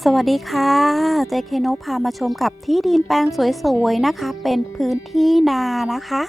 สวัสดีค่ะ เจเคโนพามาชมกับที่ดินแปลงสวยๆนะคะ เป็นพื้นที่นานะคะ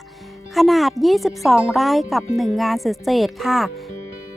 ขนาด 22 ไร่กับ 1 งานเศษๆค่ะ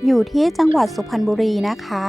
อยู่ที่จังหวัดสุพรรณบุรีนะคะ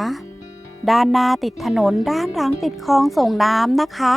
ด้านหน้าติดถนนด้านหลังติดคลองส่งน้ำนะคะ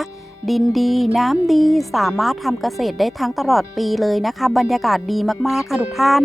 ดินดีน้ำดีสามารถทำเกษตรได้ทั้งตลอดปีเลยนะคะ บรรยากาศดีมากๆค่ะทุกท่าน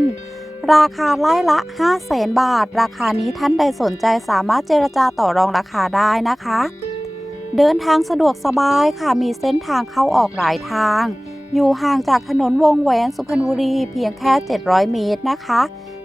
ราคาไร่ละ 5 0 0แสนบาท ราคานี้ท่านใดสนใจสามารถเจรจาต่อรองราคาได้นะคะ เดินทางสะดวกสบายค่ะมีเส้นทางเข้าออกหลายทาง อยู่ห่างจากถนนวงแหวนสุพรรณบุรีเพียงแค่ 700 เมตรนะคะ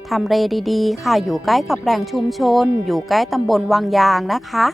ทำเลดีๆ ค่ะอยู่ใกล้กับแหล่งชุมชน อยู่ใกล้ตำบลวังยางนะคะ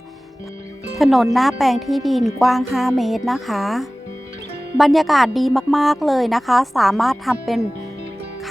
ถนนหน้าแปลงที่ดินกว้าง 5 เมตรนะคะ บรรยากาศดีมากๆเลยนะคะ สามารถทำเป็น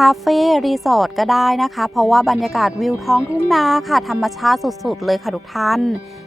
คาเฟ่รีสอร์ทก็ได้นะคะ เพราะว่าบรรยากาศวิวท้องทุ่งนาค่ะ ธรรมชาติสุดๆ เลยค่ะทุกท่าน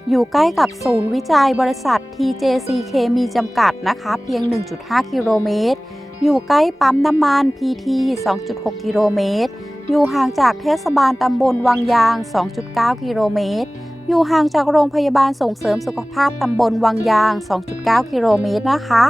อยู่ใกล้กับศูนย์วิจัยบริษัท TJCK มีจำกัดนะคะ เพียง 1.5 กิโลเมตร อยู่ใกล้ปั๊มน้ำมัน PT 2.6 กิโลเมตร อยู่ห่างจากเทศบาลตำบลวังยาง 2.9 กิโลเมตร อยู่ห่างจากโรงพยาบาลส่งเสริมสุขภาพตำบลวังยาง 2.9 กิโลเมตรนะคะ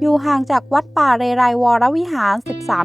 อยู่ห่างจากวัดป่าเรไรวรวิหาร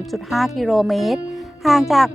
13.5 กิโลเมตร ห่างจาก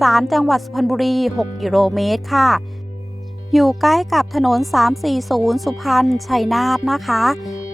ศาลจังหวัดสุพรรณบุรี 6 กิโลเมตรค่ะ อยู่ใกล้กับถนน 340 สุพรรณ ชัยนาทนะคะ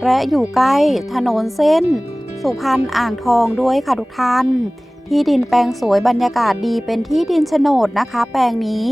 และอยู่ใกล้ถนนเส้น สุพรรณอ่างทองด้วยค่ะทุกท่าน ที่ดินแปลงสวยบรรยากาศดีเป็นที่ดินโฉนดนะคะ แปลงนี้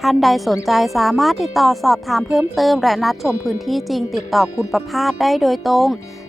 ท่านใดสนใจสามารถติดต่อสอบถามเพิ่มเติม และนัดชมพื้นที่จริง ติดต่อคุณประพาสได้โดยตรง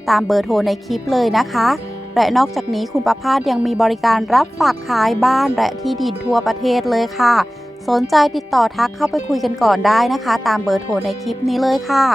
ตามเบอร์โทรในคลิปเลยนะคะ และนอกจากนี้คุณประพาสยังมีบริการรับฝากขายบ้านและที่ดินทั่วประเทศเลยค่ะ สนใจติดต่อทักเข้าไปคุยกันก่อนได้นะคะ ตามเบอร์โทรในคลิปนี้เลยค่ะ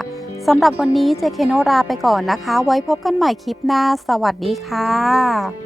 สำหรับวันนี้เจเคโนราไปก่อนนะคะ ไว้พบกันใหม่คลิปหน้า สวัสดีค่ะ